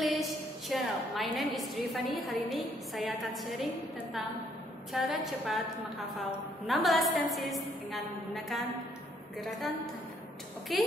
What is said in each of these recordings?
English Channel. My name is Drivani. Hari ini saya akan sharing tentang cara cepat menghafal 16 tenses dengan menggunakan gerakan tangan. Oke? Okay?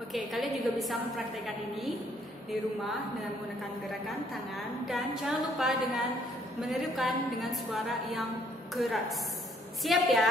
Oke, okay, kalian juga bisa mempraktekkan ini di rumah dengan menggunakan gerakan tangan dan jangan lupa dengan menirukan dengan suara yang keras. Siap ya?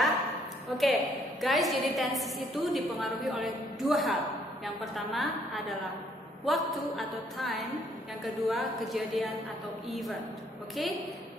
Oke, okay, guys, jadi tenses itu dipengaruhi oleh dua hal. Yang pertama adalah waktu atau time, yang kedua kejadian atau event. Oke, okay?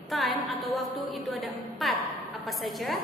time atau waktu itu ada empat. Apa saja?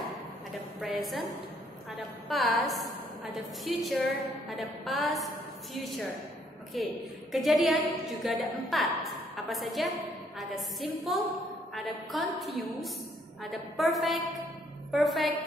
Ada present, ada past, ada future, ada past, future. Oke, okay. kejadian juga ada empat. Apa saja? Ada simple, ada continuous, ada perfect, perfect,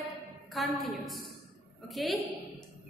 continuous. Oke? Okay?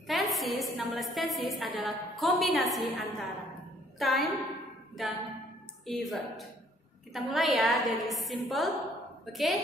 Tenses, 16 tenses adalah kombinasi antara time, dan event. Kita mulai ya dari simple, oke? Okay?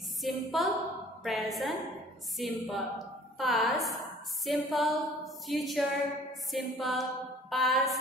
Simple present, simple past, simple future, simple past,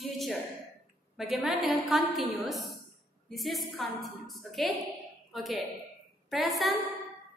future. Bagaimana dengan continuous? This is continuous, oke? Okay? Oke. Okay. Present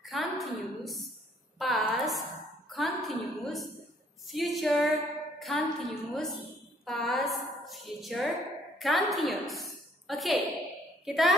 continuous, past continuous, future continuous, past future continuous. Oke, okay, kita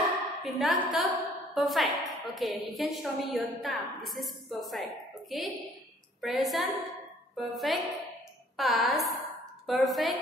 pindah ke perfect. Oke, okay, you can show me your thumb. This is perfect. Oke, okay? present, perfect, past, perfect,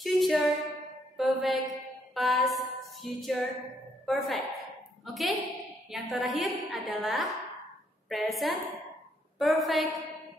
future, perfect, past, future, perfect. Oke, okay? yang terakhir adalah present, perfect,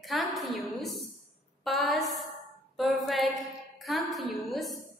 continuous, past, perfect, continuous,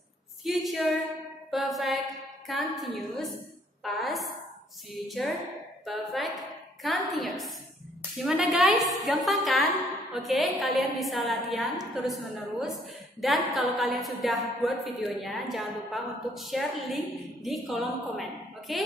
future perfect continuous, past future perfect continuous. Gimana guys? Gampang kan? Oke, kalian bisa latihan terus-menerus dan kalau kalian sudah buat videonya, jangan lupa untuk share link di kolom komen. Oke?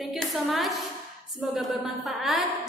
Thank you so much. Semoga bermanfaat.